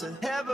To in heaven.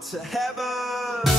to heaven.